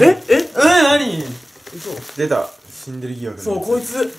えええ何？嘘。出た。死んでる疑惑のそうこいつ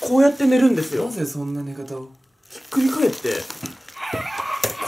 こうやって寝るんですよ。なぜそんな寝方を？ひっくり返って。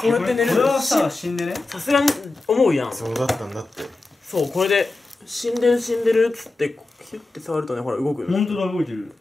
こうやって寝る。これはしさ死んでね？さすがに思うやん。そうだったんだって。そうこれで死んでる死んでるっつってヒュッて触るとねほら動くよ本当だ動いてる。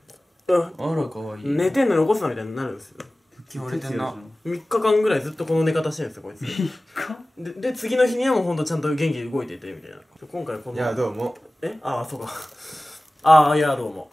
うん。あらかわいい。寝てんの残すなみたいになるんですよ決まれてんな。3日間ぐらいずっとこの寝方してるんですよこいつ。でで次の日にはもうほんとちゃんと元気に動いていてみたいな。今回このいやどうももえ？ああそうか。ああいやどうも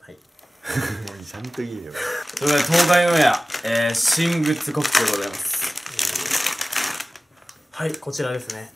はい、うちゃんと言えよ。それでは東海オンエア、えー、新グッズ告知でございます。はい、こちらですね。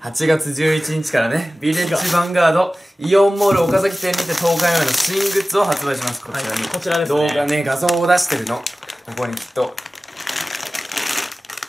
8月11日からねビレッジヴァンガードイオンモール岡崎店にて東海オンエアの新グッズを発売します。こちらに、はいこちらですね。動画ね画像を出してるのここにきっと。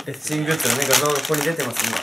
で新グッズのね画像がここに出てます今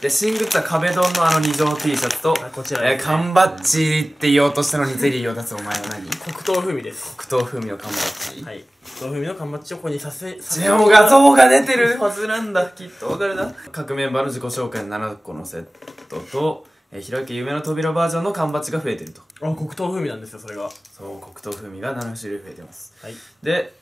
で新グッズは壁ドンのあの二条 T シャツと、はいこちらえー、ですね。缶バッジって言おうとしたのにゼリーを出すお前は何黒糖風味です。黒糖風味の缶バッジ、はい。黒糖風味の缶バッジをここにさせさせでも画像が出てる。はずなんだきっと。わかるな。各メンバーの自己紹介の7個のセットと、えー、ひろゆき夢の扉バージョンの缶バッジが増えてると。あ黒糖風味なんですよそれが。そう黒糖風味が7種類増えてます。はい。で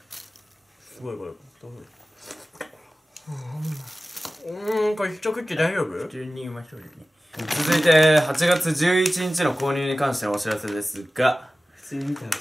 すごいこれ。うーんこれ一口大丈夫？急にうまそうですね。続いて8月11日の購入に関してのお知らせですが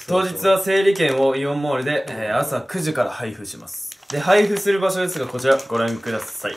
当日は整理券をイオンモールで、えー朝9時から配布します。で配布する場所ですがこちらご覧ください。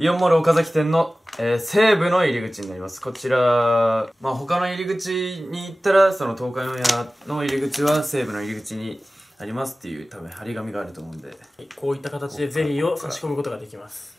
イオンモール岡崎店の、えー西部の入り口になります。こちらまあ他の入り口に行ったらその東海オンエアの入り口は西部の入り口にありますっていう多分張り紙があると思うんで。はい。こういった形でゼリーを差し込むことができます。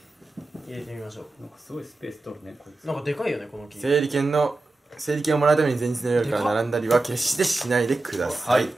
入れてみましょなんかすごいスペース取るね。こいつうなんかでかいよねこの木。整理券の整理券をもらうために前日の夜から並んだりは決してしないでください、はい。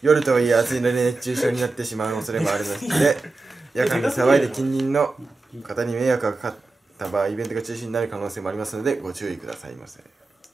夜とはいえ暑いので熱中症になってしまう恐れもあるので 夜間に騒いで近隣の方に迷惑がかかった場合イベントが中止になる可能性もありますのでご注意くださいませ。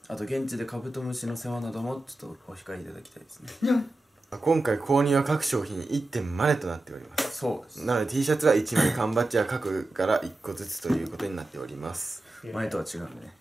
あと現地でカブトムシの世話などもちょっとお控えいただきたいですね今回購入は各商品1点までとなっております。そうです。なので T シャツは1枚缶バッジは各から1個ずつということになっております。前とは違うんでね。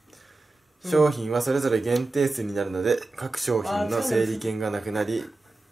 商品はそれぞれ限定数になるので各商品の整理券がなくなり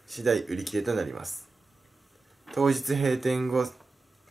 次第売り切れとなります。当日閉店後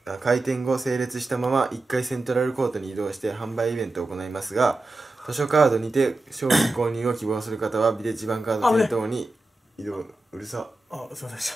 あ開店後整列したまま1回セントラルコートに移動して販売イベントを行いますが図書カードにて商品購入を希望する方はビレッジバンカード店頭に移動うるさ。あすいませんでし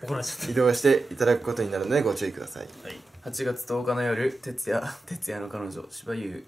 た。怒られちゃっ移動していただくことになるのでご注意ください。たはい。8月10日の夜徹夜 徹夜の彼女柴優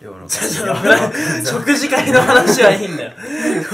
亮の食事会の話はいいんだよ。びっ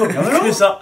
くりした。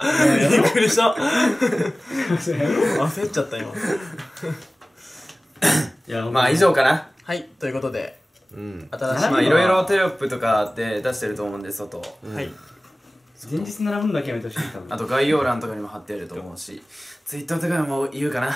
びっくりした。焦っちゃった今。い やまあ以上かな。はいということで。うん。新しいまあいろいろテロップとかで出してると思うんで外。はい前日並ぶのだけやめてほしい多分。あと概要欄とかにも貼ってあると思うしツイッターとかにも言うかな。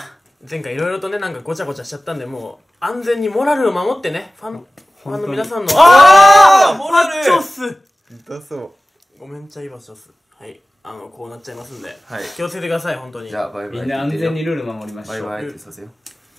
前回いろいろとねなんかごちゃごちゃしちゃったんでもう安全にモラルを守ってねファンファンの皆さんのあーモラル！チョス！痛そごめんちゃいバチョス。はいあのこうなっちゃいますんではい。気をつけてください本当に。じゃあバイバイみんな安全にルール守りましょう。バイバイってさせよ。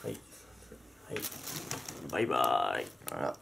はい、はい、バイバイ。うあら。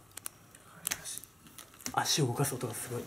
足を動かす音がすごい